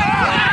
Ah!